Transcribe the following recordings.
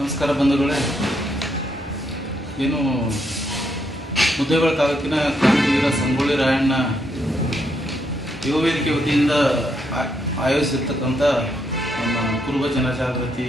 ನಮಸ್ಕಾರ ಬಂಧುಗಳೇ. ಏನು ಮುದ್ದೇಗಳ ತಾಲೂಕಿನ ಕ್ರಾಂತಿವೀರ ಸಂಗೊಳ್ಳಿ ರಾಯಣ್ಣ ಯುವ ವೇದಿಕೆ ವತಿಯಿಂದ ಆಯೋಜಿಸಿರ್ತಕ್ಕಂಥ ನಮ್ಮ ಕುರುಬ ಜನಜಾಗೃತಿ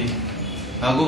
ಹಾಗೂ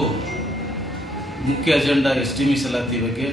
ಮುಖ್ಯ ಅಜೆಂಡಾ ಎಸ್ ಟಿ ಮೀಸಲಾತಿ ಬಗ್ಗೆ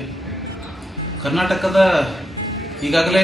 ಕರ್ನಾಟಕದ ಈಗಾಗಲೇ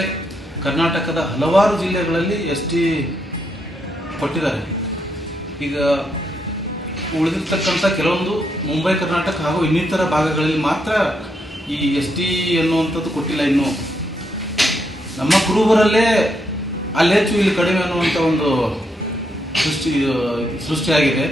ಕರ್ನಾಟಕದ ಹಲವಾರು ಜಿಲ್ಲೆಗಳಲ್ಲಿ ಎಸ್ ಟಿ ಕೊಟ್ಟಿದ್ದಾರೆ. ಈಗ ಉಳಿದಿರ್ತಕ್ಕಂಥ ಕೆಲವೊಂದು ಮುಂಬೈ, ಕರ್ನಾಟಕ ಹಾಗೂ ಇನ್ನಿತರ ಭಾಗಗಳಲ್ಲಿ ಮಾತ್ರ ಈ ಎಸ್ ಟಿ ಅನ್ನುವಂಥದ್ದು ಕೊಟ್ಟಿಲ್ಲ ಇನ್ನು. ನಮ್ಮ ಕುರುಬರಲ್ಲೇ ಅಲ್ಲಿ ಹೆಚ್ಚು ಇಲ್ಲಿ ಕಡಿಮೆ ಅನ್ನುವಂಥ ಒಂದು ಸೃಷ್ಟಿ ಸೃಷ್ಟಿಯಾಗಿದೆ.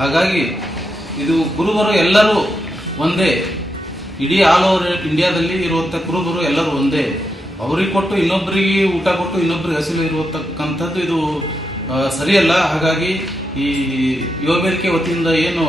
ಹಾಗಾಗಿ ಇದು ಕುರುಬರು ಎಲ್ಲರೂ ಒಂದೇ. ಇಡೀ ಆಲ್ ಓವರ್ ಇಂಡಿಯಾದಲ್ಲಿ ಇರುವಂಥ ಕುರುಬರು ಎಲ್ಲರೂ ಒಂದೇ. ಅವ್ರಿಗೆ ಕೊಟ್ಟು ಇನ್ನೊಬ್ಬರಿಗೆ ಊಟ ಕೊಟ್ಟು ಇನ್ನೊಬ್ಬರಿಗೆ ಹಸಿಲು ಇರುವತಕ್ಕಂಥದ್ದು ಇದು ಸರಿಯಲ್ಲ. ಹಾಗಾಗಿ ಈ ಯುವ ವೇದಿಕೆ ವತಿಯಿಂದ ಏನು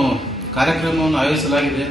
ಕಾರ್ಯಕ್ರಮವನ್ನು ಆಯೋಜಿಸಲಾಗಿದೆ.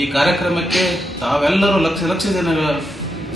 ಈ ಕಾರ್ಯಕ್ರಮಕ್ಕೆ ತಾವೆಲ್ಲರೂ ಲಕ್ಷ ಲಕ್ಷ ಜನಗಳ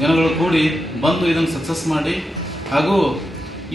ಜನಗಳು ಕೂಡಿ ಬಂದು ಇದನ್ನು ಸಕ್ಸಸ್ ಮಾಡಿ ಹಾಗೂ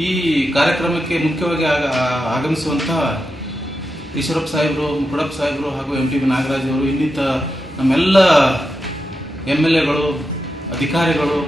ಈ ಕಾರ್ಯಕ್ರಮಕ್ಕೆ ಮುಖ್ಯವಾಗಿ ಆಗ ಆಗಮಿಸುವಂತಹ ಈಶ್ವರಪ್ಪ ಸಾಹೇಬರು, ಮುಕುಡಪ್ಪ ಸಾಹೇಬರು ಹಾಗೂ ಎಂ ಟಿ ಬಿ ನಾಗರಾಜ್ ಅವರು, ಇನ್ನಿತ ನಮ್ಮೆಲ್ಲ ಎಂ ಎಲ್ ಎಗಳು, ಅಧಿಕಾರಿಗಳು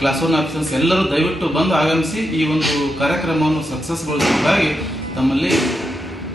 ಕ್ಲಾಸ್ ಒನ್ ಆಫೀಸರ್ಸ್ ಎಲ್ಲರೂ ದಯವಿಟ್ಟು ಬಂದು ಆಗಮಿಸಿ ಈ ಒಂದು ಕಾರ್ಯಕ್ರಮವನ್ನು ಸಕ್ಸಸ್ಗೊಳಿಸಬೇಕಾಗಿ ತಮ್ಮಲ್ಲಿ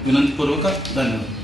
ವಿನಂತಿಪೂರ್ವಕ ಧನ್ಯವಾದ